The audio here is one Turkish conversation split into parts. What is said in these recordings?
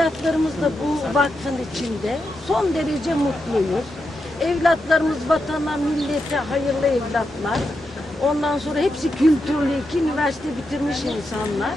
evlatlarımız da bu vakfın içinde. Son derece mutluyuz. Evlatlarımız vatana, millete hayırlı evlatlar. Ondan sonra hepsi kültürlü, iki üniversite bitirmiş insanlar.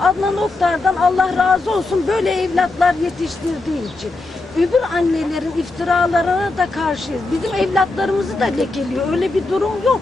Adnan Oktar'dan Allah razı olsun böyle evlatlar yetiştirdiği için. Öbür annelerin iftiralarına da karşıyız. Bizim evlatlarımızı da lekeliyor. Öyle bir durum yok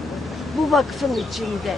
bu vakfın içinde.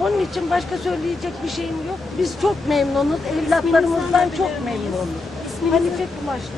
Onun için başka söyleyecek bir şeyim yok. Biz çok memnunuz. Evlatlarımızdan çok memnunuz. Hanife Kumaşçı.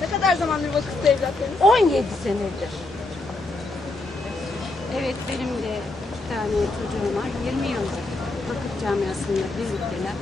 Ne kadar zamandır vakıfta evlatlarınız? 17 senedir. Evet benim de iki tane çocuğum var. 20 yıldır vakıf camiasında birlikteler.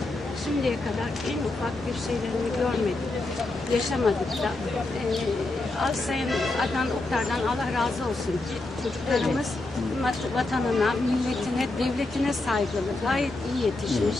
Şimdiye kadar en ufak bir şeylerini görmedik. Yaşamadık da. Ee, Sayın Adnan Oktar'dan Allah razı olsun ki çocuklarımız vat- vatanına, milletine, devletine saygılı, gayet iyi yetişmiş.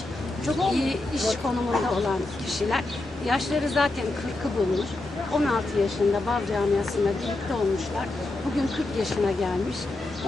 Çok iyi iş konumunda olan kişiler. Yaşları zaten 40'ı bulmuş. 16 yaşında Bal Camiası'nda birlikte olmuşlar. Bugün 40 yaşına gelmiş.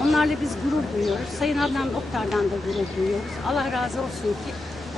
Onlarla biz gurur duyuyoruz. Sayın Adnan Oktar'dan da gurur duyuyoruz. Allah razı olsun ki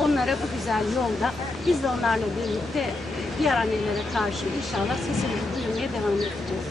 onlara bu güzel yolda biz de onlarla birlikte diğer annelere karşı inşallah sesimizi duyurmaya devam edeceğiz.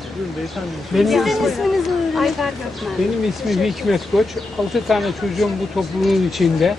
Benim, isminizi Ayfer Gökmen. benim ismim Hikmet Koç. 6 tane çocuğum bu topluluğun içinde.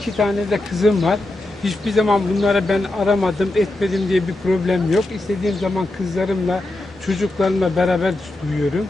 2 tane de kızım var. Hiçbir zaman bunlara ben aramadım, etmedim diye bir problem yok. İstediğim zaman kızlarımla, çocuklarımla beraber duyuyorum.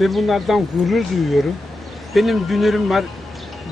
Ve bunlardan gurur duyuyorum. Benim dünürüm var.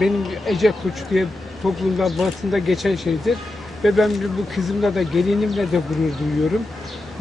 Benim Ece Koç diye toplumda basında geçen şeydir. Ve ben bu kızımla da gelinimle de gurur duyuyorum.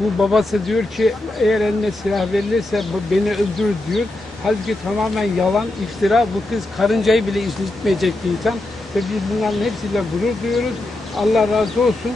Bu babası diyor ki eğer eline silah verilirse beni öldürür diyor. Halbuki tamamen yalan, iftira. Bu kız karıncayı bile incitmeyecek bir insan. Ve biz bunların hepsiyle gurur duyuyoruz. Allah razı olsun.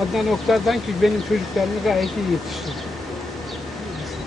Adnan Oktar'dan ki benim çocuklarımı gayet iyi yetiştirdi.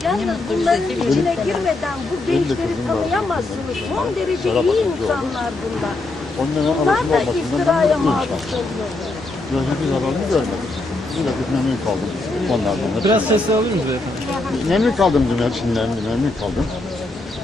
Yalnız bunların içine girmeden bu gençleri tanıyamazsınız. Son derece iyi insanlar bunlar. Onların Bunlar da olmasından iftiraya maruz kalıyorlar. Bir zararını görmedim. Yine bir memnun kaldım onlardan. Biraz sesli alır mısınız beyefendi? Memnun kaldım dün hepsinden memnun kaldım.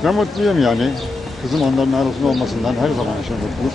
Ben mutluyum yani. Kızım onların arasında olmasından her zaman için mutluyum.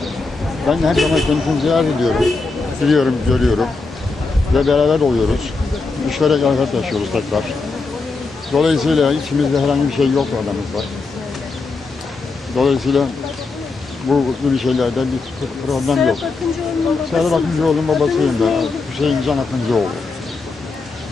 Ben her zaman kendisini ziyaret ediyorum. Biliyorum, görüyorum. Ve beraber oluyoruz. Müşterek hayat yaşıyoruz tekrar. Dolayısıyla içimizde herhangi bir şey yok aramızda. Dolayısıyla bu gibi şeylerde bir problem yok. Serhat Akıncıoğlu'nun babasıyım ben. Hüseyin Can Akıncıoğlu.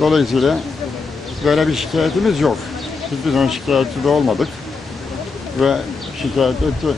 Dolayısıyla böyle bir şikayetimiz yok. Hiçbir zaman şikayetçi de olmadık. Ve şikayet et,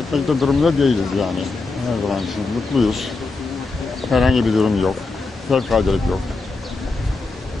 etmekte durumda değiliz yani. Her zaman için mutluyuz. Herhangi bir durum yok. Fevkaladelik yok.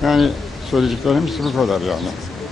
Yani söyleyeceklerim bu kadar yani.